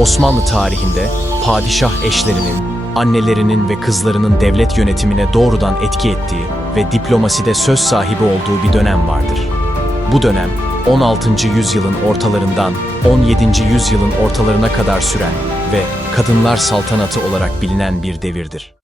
Osmanlı tarihinde padişah eşlerinin, annelerinin ve kızlarının devlet yönetimine doğrudan etki ettiği ve diplomaside söz sahibi olduğu bir dönem vardır. Bu dönem 16. yüzyılın ortalarından 17. yüzyılın ortalarına kadar süren ve kadınlar saltanatı olarak bilinen bir devirdir.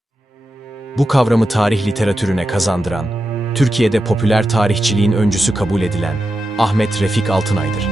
Bu kavramı tarih literatürüne kazandıran, Türkiye'de popüler tarihçiliğin öncüsü kabul edilen Ahmet Refik Altınay'dır.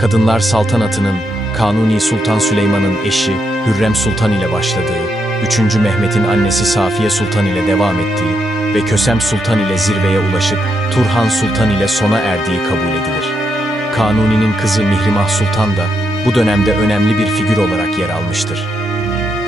Kadınlar saltanatının Kanuni Sultan Süleyman'ın eşi Hürrem Sultan ile başladığı, 3. Mehmet'in annesi Safiye Sultan ile devam ettiği ve Kösem Sultan ile zirveye ulaşıp Turhan Sultan ile sona erdiği kabul edilir. Kanuni'nin kızı Mihrimah Sultan da bu dönemde önemli bir figür olarak yer almıştır.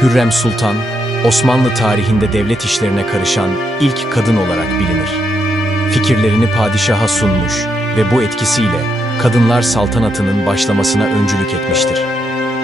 Hürrem Sultan, Osmanlı tarihinde devlet işlerine karışan ilk kadın olarak bilinir. Fikirlerini padişaha sunmuş ve bu etkisiyle kadınlar saltanatının başlamasına öncülük etmiştir.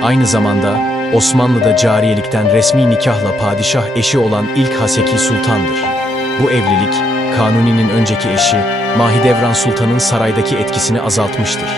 Aynı zamanda Osmanlı'da cariyelikten resmi nikahla padişah eşi olan ilk Haseki Sultan'dır. Bu evlilik, Kanuni'nin önceki eşi Mahidevran Sultan'ın saraydaki etkisini azaltmıştır.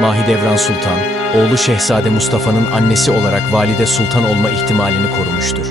Mahidevran Sultan, oğlu Şehzade Mustafa'nın annesi olarak Valide Sultan olma ihtimalini korumuştur.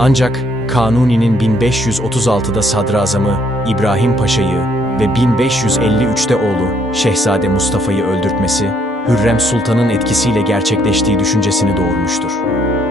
Ancak Kanuni'nin 1536'da sadrazamı İbrahim Paşa'yı ve 1553'te oğlu Şehzade Mustafa'yı öldürtmesi, Hürrem Sultan'ın etkisiyle gerçekleştiği düşüncesini doğurmuştur.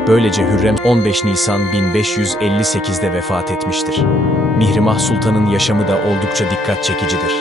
Böylece Hürrem 15 Nisan 1558'de vefat etmiştir. Mihrimah Sultan'ın yaşamı da oldukça dikkat çekicidir.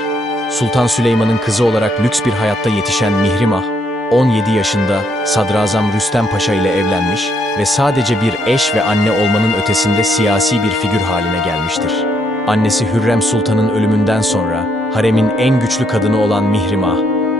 Sultan Süleyman'ın kızı olarak lüks bir hayatta yetişen Mihrimah, 17 yaşında Sadrazam Rüstem Paşa ile evlenmiş ve sadece bir eş ve anne olmanın ötesinde siyasi bir figür haline gelmiştir. Annesi Hürrem Sultan'ın ölümünden sonra haremin en güçlü kadını olan Mihrimah,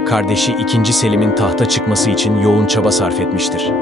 kardeşi 2. Selim'in tahta çıkması için yoğun çaba sarf etmiştir.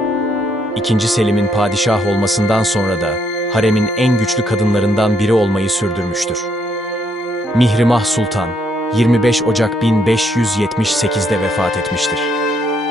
2. Selim'in padişah olmasından sonra da haremin en güçlü kadınlarından biri olmayı sürdürmüştür. Mihrimah Sultan 25 Ocak 1578'de vefat etmiştir.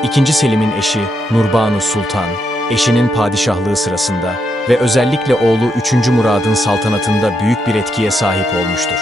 İkinci Selim'in eşi Nurbanu Sultan, eşinin padişahlığı sırasında ve özellikle oğlu 3. Murad'ın saltanatında büyük bir etkiye sahip olmuştur.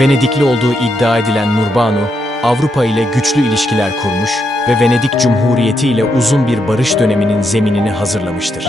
Venedikli olduğu iddia edilen Nurbanu, Avrupa ile güçlü ilişkiler kurmuş ve Venedik Cumhuriyeti ile uzun bir barış döneminin zeminini hazırlamıştır.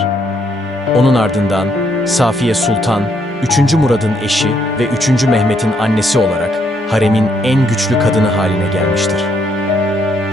Onun ardından Safiye Sultan, 3. Murad'ın eşi ve 3. Mehmet'in annesi olarak haremin en güçlü kadını haline gelmiştir.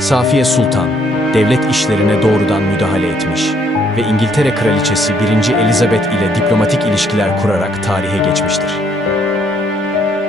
Safiye Sultan, devlet işlerine doğrudan müdahale etmiş ve İngiltere Kraliçesi 1. Elizabeth ile diplomatik ilişkiler kurarak tarihe geçmiştir.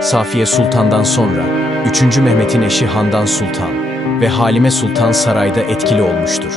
Safiye Sultan'dan sonra 3. Mehmet'in eşi Handan Sultan ve Halime Sultan sarayda etkili olmuştur.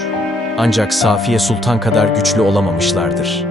Ancak Safiye Sultan kadar güçlü olamamışlardır.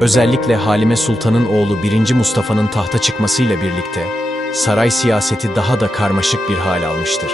Özellikle Halime Sultan'ın oğlu 1. Mustafa'nın tahta çıkmasıyla birlikte saray siyaseti daha da karmaşık bir hal almıştır.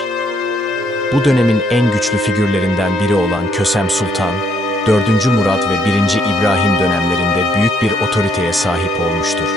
Bu dönemin en güçlü figürlerinden biri olan Kösem Sultan, 4. Murat ve 1. İbrahim dönemlerinde büyük bir otoriteye sahip olmuştur.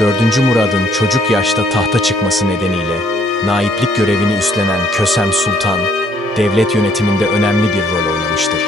4. Murad'ın çocuk yaşta tahta çıkması nedeniyle naiplik görevini üstlenen Kösem Sultan, devlet yönetiminde önemli bir rol oynamıştır.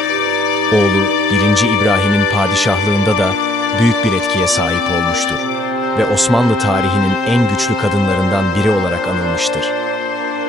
Oğlu 1. İbrahim'in padişahlığında da büyük bir etkiye sahip olmuştur ve Osmanlı tarihinin en güçlü kadınlarından biri olarak anılmıştır.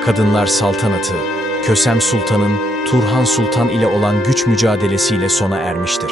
Kadınlar saltanatı, Kösem Sultan'ın Turhan Sultan ile olan güç mücadelesiyle sona ermiştir.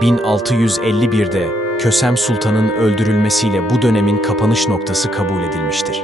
1651'de Kösem Sultan'ın öldürülmesiyle bu dönemin kapanış noktası kabul edilmiştir.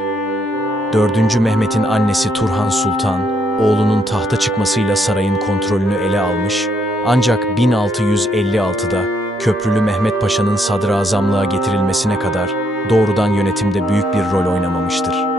4. Mehmet'in annesi Turhan Sultan, oğlunun tahta çıkmasıyla sarayın kontrolünü ele almış, ancak 1656'da Köprülü Mehmet Paşa'nın sadrazamlığa getirilmesine kadar doğrudan yönetimde büyük bir rol oynamamıştır.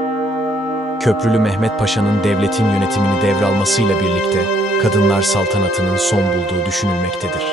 Köprülü Mehmet Paşa'nın devletin yönetimini devralmasıyla birlikte kadınlar saltanatının son bulduğu düşünülmektedir.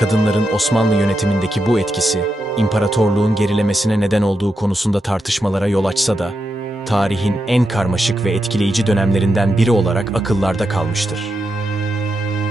Kadınların Osmanlı yönetimindeki bu etkisi, imparatorluğun gerilemesine neden olduğu konusunda tartışmalara yol açsa da, tarihin en karmaşık ve etkileyici dönemlerinden biri olarak akıllarda kalmıştır.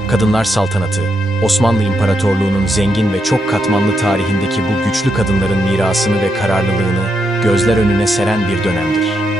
Kadınlar saltanatı, Osmanlı İmparatorluğu'nun zengin ve çok katmanlı tarihindeki bu güçlü kadınların mirasını ve kararlılığını gözler önüne seren bir dönemdir.